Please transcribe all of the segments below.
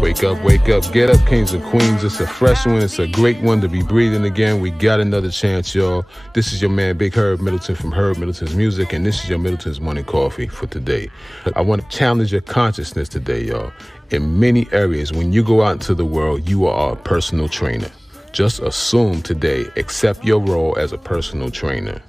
Wake up, wake up, get up, kings and queens. It's a fresh one. It's a great one to be breathing again. We got another chance, y'all. This is your man, Big Herb Middleton from Herb Middleton's Music, and this is your Middleton's Morning Coffee for today. I want to challenge your consciousness today, y'all. In many areas, when you go out into the world, you are a personal trainer. Just assume today, accept your role as a personal trainer.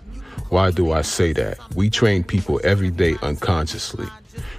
Why do I say that? We train people every day unconsciously.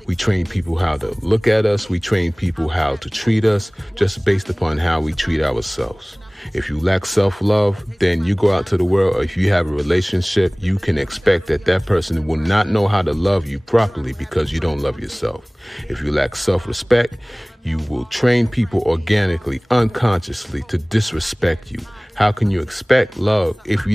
We train people how to look at us. We train people how to treat us just based upon how we treat ourselves. If you lack self love, then you go out to the world, or if you have a relationship, you can expect that that person will not know how to love you properly because you don't love yourself. If you lack self respect, you will train people organically, unconsciously to disrespect you. How can you expect love if you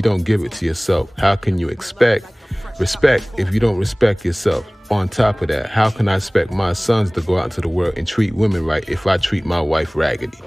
don't give it to yourself? How can you expect respect if you don't respect yourself? on top of that, how can I expect my sons to go out into the world and treat women right if I treat my wife raggedy?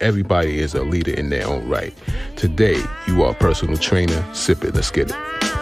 Everybody is a leader in their own right. Today, you are a personal trainer. Sip it. Let's get it.